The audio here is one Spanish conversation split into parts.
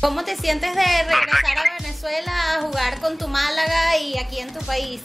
¿Cómo te sientes de regresar a Venezuela a jugar con tu Málaga y aquí en tu país?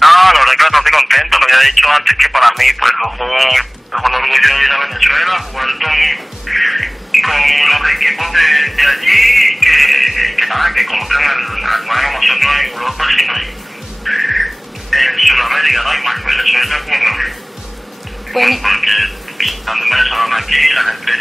No, la verdad que bastante contento. Lo había dicho antes que para mí pues es un, es un orgullo ir a Venezuela, jugar con, con los equipos de, de allí que, que nada, que conozcan al, al nuevo emoción no en Europa, sino en, en Sudamérica, ¿no? Y más en Venezuela, como, Bueno, porque estando en Venezuela aquí la gente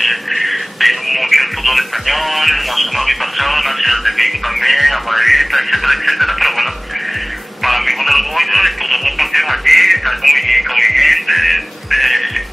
tiene mucho el fútbol español, no solo mi persona, sino de mí también, amarillista, etcétera, etcétera, pero bueno, para mí es un orgullo disputar los partidos aquí, estar con mi, con mi gente, de,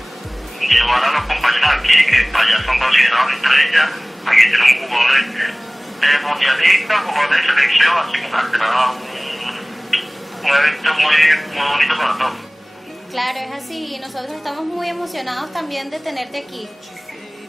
llevar a los compañeros aquí, que allá son considerados estrellas, aquí tenemos jugadores eh, mundialistas, jugadores de selección, así que será un, un evento muy, muy bonito para todos. Claro, es así. y Nosotros estamos muy emocionados también de tenerte aquí.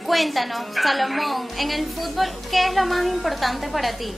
Cuéntanos, Salomón, en el fútbol, ¿qué es lo más importante para ti?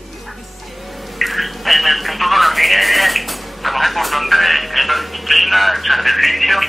En el punto para mí es lo más importante es la disciplina, el sacrificio,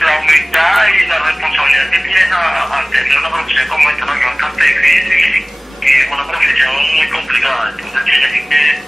la humildad y la responsabilidad que tienes a, a tener una profesión como esta, que es bastante difícil y es una profesión muy complicada. Entonces tienes que,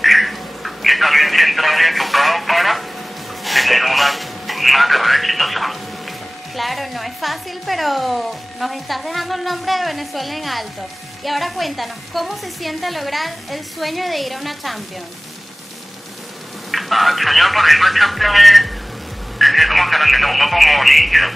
que estar bien centrado y enfocado para tener una, una. Claro, no es fácil, pero nos estás dejando el nombre de Venezuela en alto. Y ahora cuéntanos, ¿cómo se siente lograr el sueño de ir a una Champions? Ah, el sueño para irme a Champions es, es grande, ¿no? uno como niño.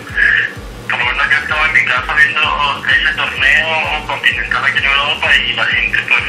Por lo menos yo estaba en mi casa viendo ese torneo continental aquí en Europa y la gente pues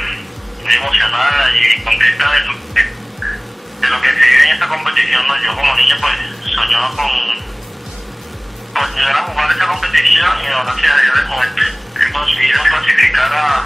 muy emocionada y contenta de lo, de, lo que se vive en esta competición. ¿no? Yo como niño pues soñaba con, con llegar a jugar esa competición y ahora gracias a Dios de momento he conseguido clasificar a,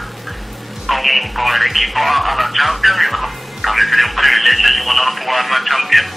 con, con el equipo a, la Champions y bueno, también sería un privilegio y un honor jugar la Champions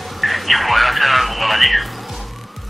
y poder hacer algo la liga.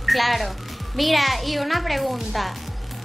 Claro. Mira, y una pregunta.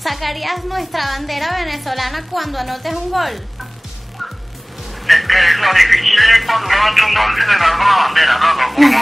¿Sacarías nuestra bandera venezolana cuando anotes un gol? Lo difícil es cuando uno hace un gol celebrar con la bandera, ¿no?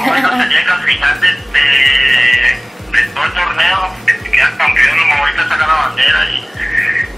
Cuando se llega al final de, de, de todo el torneo, que quedas campeón, lo mejor es sacar la bandera y,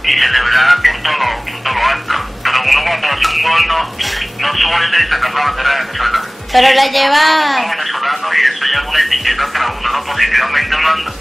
y celebrar punto lo, punto lo alto. Pero uno cuando hace un gol no, no suele sacar la bandera de Venezuela. Pero la lleva... venezolano y eso ya es una etiqueta para uno, ¿no? Positivamente hablando,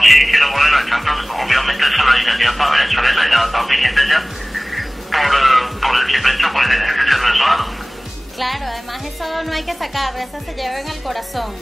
yo sí quiero volver a la Champions, obviamente se lo diría para Venezuela, ya está vigente ya, por, por el simple hecho pues, de ser venezolano. Claro, además eso no hay que sacar, eso se lleva en el corazón.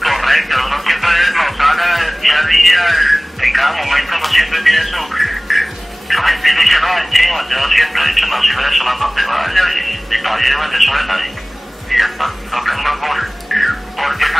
Correcto, uno siempre lo saca día a día, en cada momento uno siempre tiene su, su gentil dice, no, encima, yo siempre he dicho, no, soy venezolano donde vaya y, y todavía de Venezuela y, y ya está, no tengo por, porque salga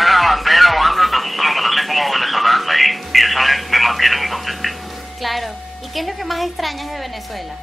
qué es lo que más extrañas de Venezuela?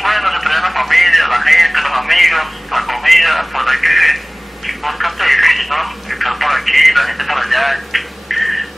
Bueno, se trae la familia, la gente, los amigos, la comida, pues hay que es bastante difícil, ¿no? Estar por aquí, la gente por allá.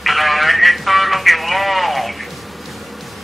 Pero esto es lo que uno,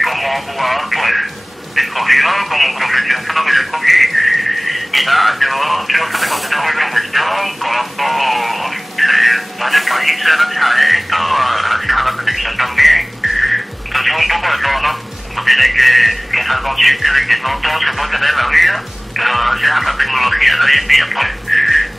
como jugador, pues, escogió, como profesión, fue lo que yo escogí. Y nada, yo estoy bastante contento con mi profesión, conozco eh, varios países gracias a esto, gracias a la un poco de todo, ¿no? Tiene que, que estar consciente de que no todo se puede tener en la vida, pero gracias a la tecnología de hoy en día, pues,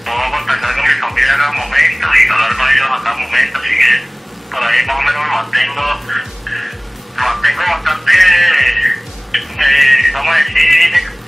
puedo contactar con mi familia en cada momento y hablar con ellos a cada momento, así que por ahí más o menos me mantengo, me mantengo bastante, eh, vamos a decir,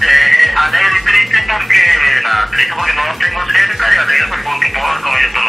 eh, alegre y triste porque, nada, triste porque no los tengo cerca y alegre porque puedo hablar con ellos los.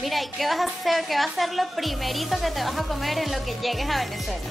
Mira, ¿y qué vas a hacer? ¿Qué va a ser lo primerito que te vas a comer en lo que llegues a Venezuela?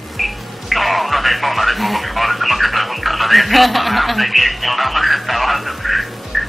No, no le no, no pongo mejor, eso no te pregunta, no le nada pequeño, nada más estaba.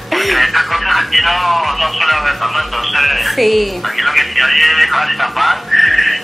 Porque estas cosas aquí no, no suele haber, ¿no? Entonces, Sí. aquí lo que sí hay es harina pan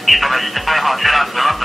y por allí te puedes hacer algo,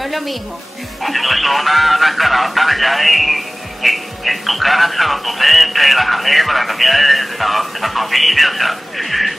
No es lo mismo. si fuese una, una carabata allá en, en, en tu casa, tu gente, la jaleba, la comida de, de, la, de la familia, o sea,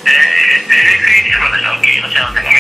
eh, es difícil, pero yo aquí, o sea, tengo mi,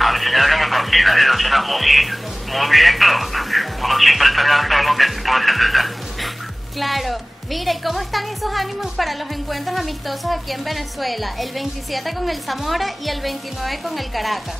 a mi señora que me cocina, ella cocina muy, muy bien, pero uno siempre está en lo que puede ser. Claro. Mira, ¿y cómo están esos ánimos para los encuentros amistosos aquí en Venezuela? El 27 con el Zamora y el 29 con el Caracas.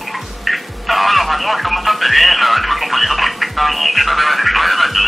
No, los ánimos están bastante bien, la verdad los compañeros están dentro de Venezuela, yo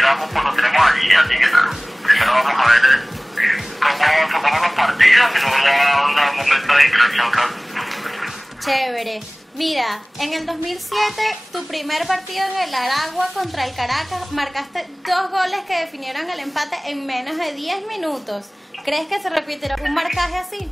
lo que queramos pues lo tenemos allí, así que nada, primero vamos a ver eh, cómo tocamos los partidos y luego ya un momento de claro. Chévere. Mira, en el 2007, tu primer partido en el Aragua contra el Caracas, marcaste dos goles que definieron el empate en menos de 10 minutos. ¿Crees que se repetirá un marcaje así?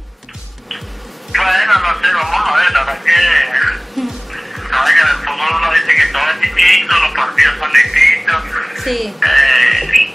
Bueno, no sé, vamos a ver, la verdad que, sabes que en el fútbol uno dice que todo es distinto, los partidos son distintos. Sí. Eh,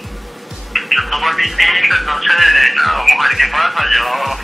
yo fútbol distinto, entonces, nada, vamos a ver qué pasa. Yo,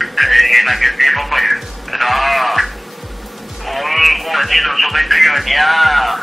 eh, en aquel tiempo, pues, era un juvenil, un sub que venía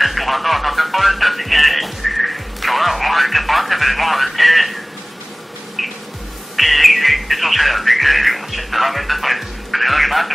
empujando bastante fuerte, así que, que bueno, vamos a ver qué pasa, veremos a ver qué sucede, así que sinceramente pues primero que nada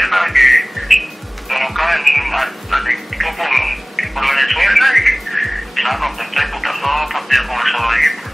de ir a Venezuela, que conozca el Atlético por, por Venezuela y, y nada, contento disputando partidos con esos equipos.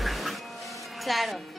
Claro.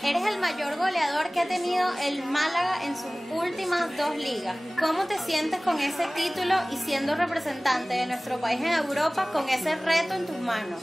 Eres el mayor goleador que ha tenido el Málaga en sus últimas dos ligas. ¿Cómo te sientes con ese título y siendo representante de nuestro país en Europa con ese reto en tus manos?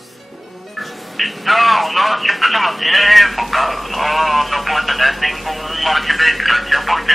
No, no, siempre se mantiene enfocado, no, no puede tener ningún margen de distracción porque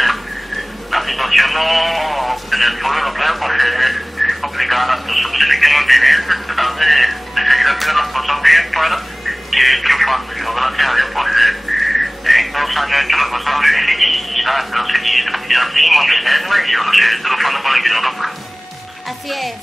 la situación no, en el fútbol europeo pues es complicada, entonces tiene que mantenerse, tratar de, de seguir haciendo las cosas bien para que ir triunfando, y yo gracias a Dios pues en dos años he hecho las cosas bien y, y nada, espero seguir, seguir así, mantenerme y yo lo seguir triunfando con el equipo europeo. Así es.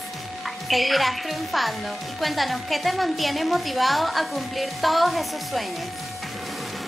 Seguirás triunfando. Y cuéntanos, ¿qué te mantiene motivado a cumplir todos esos sueños?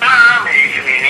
Ah, mi, mi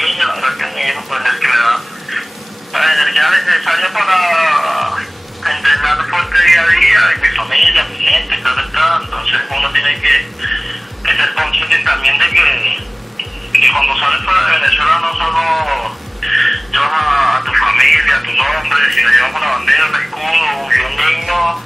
llevas una bandera, un escudo y un niño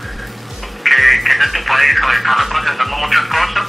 que, que es de tu país, ¿sabes? está representando muchas cosas,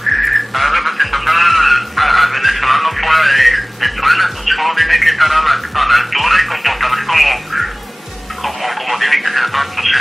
está representando al, al venezolano fuera de Venezuela, entonces uno tiene que estar a la, a la altura y comportarse como, como, como tiene que ser, ¿no? entonces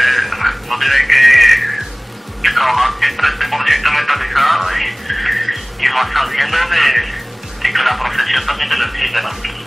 uno tiene que, que trabajar siempre 100% mentalizado y, y más sabiendo de, de que la profesión también te lo exige, ¿no?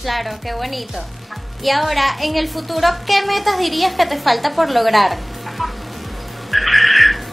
Claro, qué bonito. Y ahora, en el futuro, ¿qué metas dirías que te falta por lograr?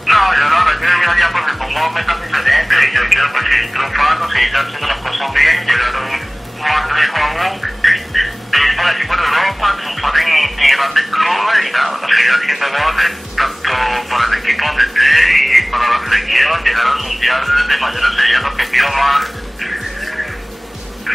No, yo la verdad que día a día pues me pongo metas diferentes y yo quiero pues seguir triunfando, seguir haciendo las cosas bien, llegar un, más lejos aún, ir por aquí por Europa, triunfar en, grandes clubes y nada, seguir haciendo goles, tanto para el equipo donde esté y para la selección, llegar al mundial de mayores sería el objetivo más,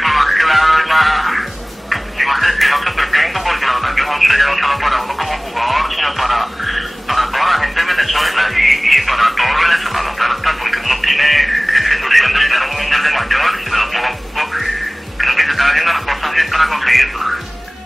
más claro y más y más que no solo para uno como jugador, sino para, para toda la gente de Venezuela y, y para todos los venezolanos, porque uno tiene esa ilusión de llegar a un mundial de mayores y pero poco a poco creo que se están haciendo las cosas bien para conseguirlo.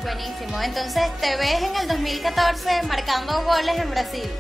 Buenísimo. Entonces, ¿te ves en el 2014 marcando goles en Brasil?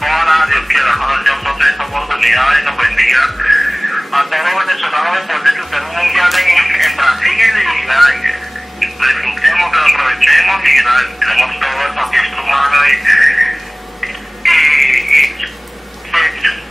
Ojalá Dios quiera, ojalá Dios nos dé esta oportunidad y nos bendiga a todos los venezolanos después de disfrutar un mundial en, en Brasil y nada, y lo que lo aprovechemos y tenemos todo eso aquí en tu mano y, y, y,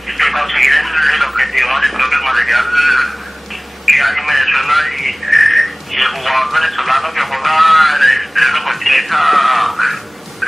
y, conseguir el, el objetivo, yo creo que el material que hay en Venezuela y, el jugador venezolano que juega pues tiene esa,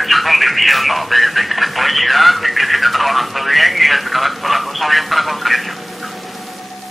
esa convicción ¿no? de, de que se puede llegar, de que se está trabajando bien y de sacar las cosas bien para conseguirlo.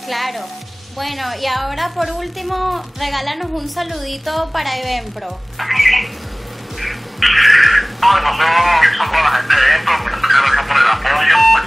Claro. Bueno, y ahora por último, regálanos un saludito para Evenpro. Bueno, yo soy con la gente de Evenpro, muchas gracias por el apoyo, pues,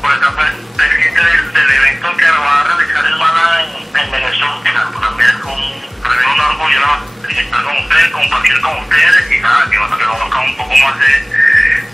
por el estar pendiente del, del evento que va a realizar hermana en, en Venezuela. También es un tremendo orgullo estar con ustedes, compartir con ustedes y nada, que nosotros conozcan un poco más de,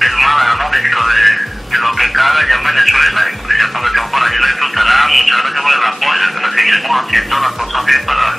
del Málaga, ¿no? Dentro de, de lo que caga ya en Venezuela, pues, ya cuando estemos por allí lo disfrutarán muchas gracias por el apoyo, que seguiremos haciendo las cosas bien para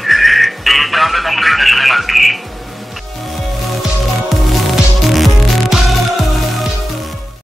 que sigan dando nombre venezolano aquí.